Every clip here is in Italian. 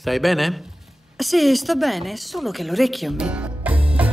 Stai bene? Sì, sto bene, solo che l'orecchio mi...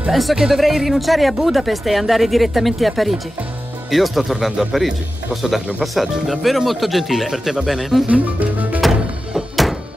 Penso che dovrei rinunciare a Budapest e andare direttamente a Parigi. Io sto tornando a Parigi. Posso darle un passaggio? Davvero molto gentile. Per te va bene?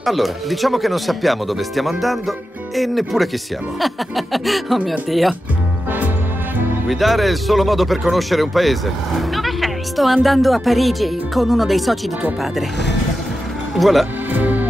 Allora, diciamo che non sappiamo dove stiamo andando e neppure chi siamo. oh mio Dio. Guidare è il solo modo per conoscere un paese. Dove sei? Sto andando a Parigi con uno dei soci di tuo padre. Voilà.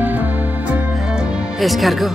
Escargot.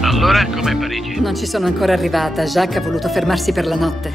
Allora, com'è Parigi? Non ci sono ancora arrivata. Jacques ha voluto fermarsi per la notte.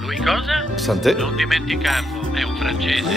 Lui cosa? Santé. Non dimenticarlo, è un francese.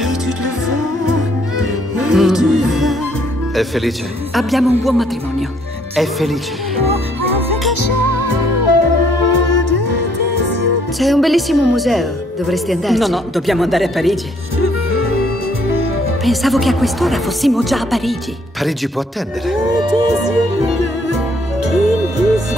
È felice? Abbiamo un buon matrimonio. È felice. C'è un bellissimo museo. Dovresti andarci. No, no, dobbiamo andare a Parigi. Pensavo che a quest'ora fossimo già a Parigi. Parigi può attendere.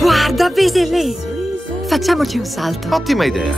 Guarda, Vézelay! Facciamoci un salto. Ottima idea.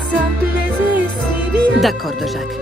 D'accordo, Jacques.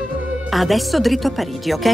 Adesso dritto a Parigi, ok?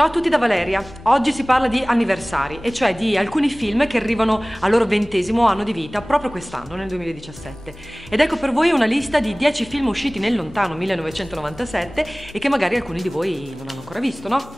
Ciao a tutti da Valeria. Oggi si parla di anniversari, e cioè di alcuni film che arrivano al loro ventesimo anno di vita proprio quest'anno, nel 2017. Ed ecco per voi una lista di 10 film usciti nel lontano 1997 e che magari alcuni di voi non hanno ancora visto, no?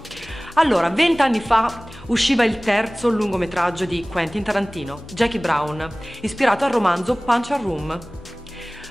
Allora, vent'anni fa usciva il terzo lungometraggio di Quentin Tarantino, Jackie Brown, ispirato al romanzo Punch a Room.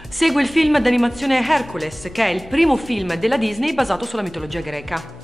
Segue il film d'animazione Hercules, che è il primo film della Disney basato sulla mitologia greca.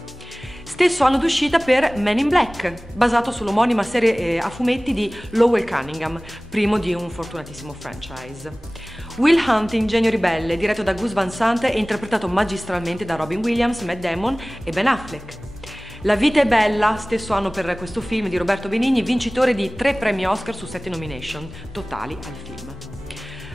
Stesso anno d'uscita per Men in Black, basato sull'omonima serie eh, a fumetti di Lowell Cunningham, primo di un fortunatissimo franchise. Will Hunting, Genio Ribelle, diretto da Gus Van Sant e interpretato magistralmente da Robin Williams, Matt Damon e Ben Affleck. La vita è bella, stesso anno per questo film di Roberto Benigni, vincitore di tre premi Oscar su sette nomination totali al film.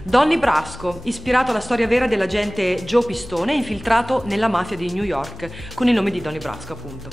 Donny Brasco, ispirato alla storia vera dell'agente Joe Pistone, infiltrato nella mafia di New York, con il nome di Donny Brasco appunto.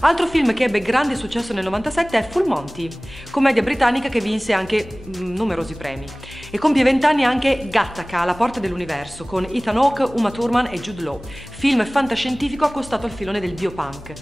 Altro film che ebbe grande successo nel 97 è Full Monty, commedia britannica che vinse anche mm, numerosi premi. E compie vent'anni anche Gattaca, La porta dell'universo, con Ethan Hawke, Uma Thurman e Jude Law, film fantascientifico accostato al filone del biopunk.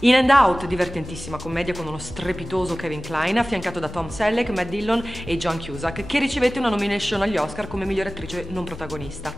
In and Out, divertentissima commedia con uno strepitoso Kevin Klein, affiancato da Tom Selleck, Matt Dillon e John Cusack, che ricevette una nomination agli Oscar come migliore attrice non protagonista.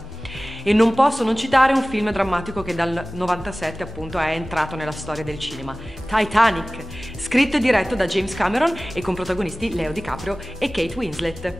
E non posso non citare un film drammatico che dal 97 appunto è entrato nella storia del cinema, Titanic, scritto e diretto da James Cameron e con protagonisti Leo DiCaprio e Kate Winslet.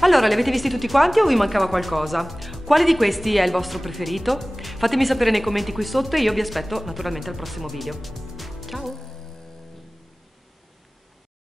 Allora, li avete visti tutti quanti o vi mancava qualcosa? Quale di questi è il vostro preferito? Fatemi sapere nei commenti qui sotto e io vi aspetto naturalmente al prossimo video. Ciao!